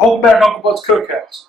Welcome back to Uncle Bud's Cookhouse.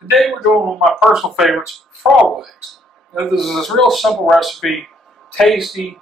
Today we're doing one of my personal favorites, frog legs. Now, this is this real simple recipe, tasty,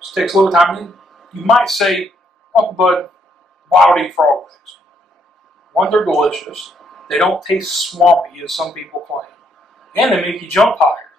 just takes a little time. You might say, Uncle Bud, why would eat frog legs? One, they're delicious. They don't taste swampy, as some people claim. And they make you jump higher.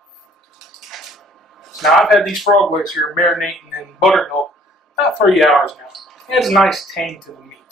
Now, I've had these frog legs here marinating in buttermilk about three hours now. It has a nice tang to the meat.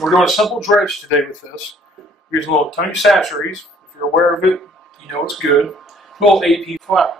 We're doing a simple dredge today with this. We're using a little Tony Chachere's. If you're aware of it, you know it's good. A little AP flour.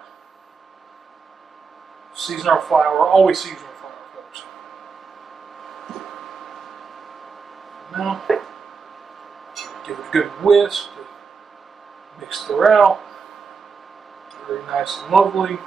Season our flour. Always season our flour, folks. Now, give it a good whisk mix throughout. Very nice and lovely.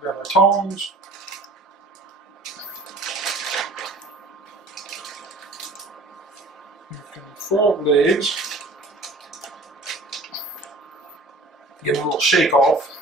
Grab our tongs. Frog legs. Give them a little shake off.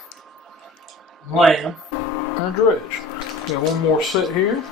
Lamb. And dredge. Got one more set here.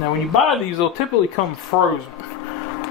Now when you buy these, they'll typically come frozen.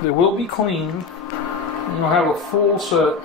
They will be cleaned. And you'll have a full set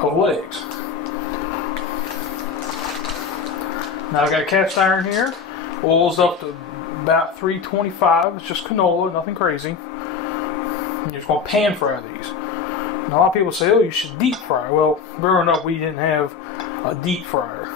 of legs. Now I've got a cast iron here. Oil's up to about 325. It's just canola, nothing crazy. You're just going to pan fry these. And a lot of people say, oh, you should deep fry. Well, growing up, we didn't have a deep fryer.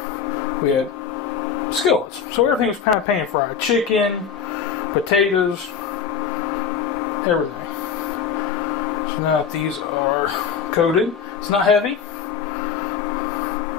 We had skillets. So everything was kind of pan fried. Chicken, potatoes, everything. So now that these are coated, it's not heavy.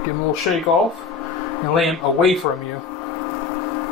Give them a little shake off and lay them away from you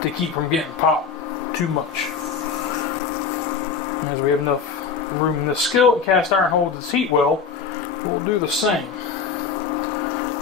to keep from getting popped too much. As we have enough room in the skillet, cast iron holds its heat well. We'll do the same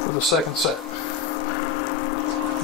for the second set.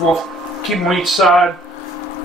We'll keep them on each side.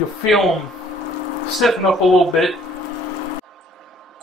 You'll feel them stiffen up a little bit.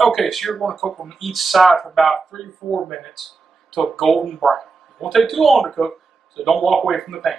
Okay, so you're going to cook on each side for about three or four minutes till golden brown. It won't take too long to cook, so don't walk away from the pan.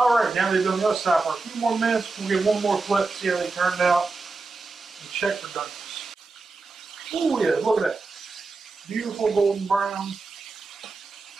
Alright, now they've done the other side for a few more minutes. We'll get one more flip, see how they turned out, and check for doneness. Oh yeah, look at that. Beautiful golden brown.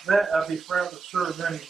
That I'd be proud to serve anybody.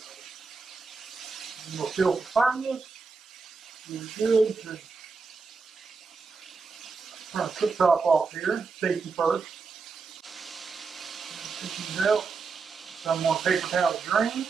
We'll feel for firmness. You're good. To trying to cook top off here. Safety first. Take these out. Some more paper towel to drain.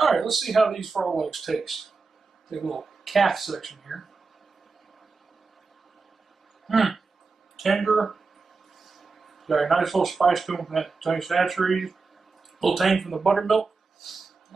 All right, let's see how these frog legs taste. Take a little calf section here. Hmm, tender. Got a nice little spice to them from that Tony Chachere's. A little tang from the buttermilk.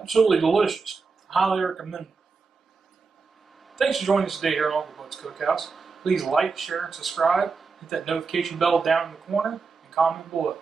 Absolutely delicious. Highly recommend. Thanks for joining us today here on Uncle Bud's Cookhouse. Please like, share, and subscribe. Hit that notification bell down in the corner and comment below.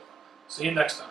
See you next time.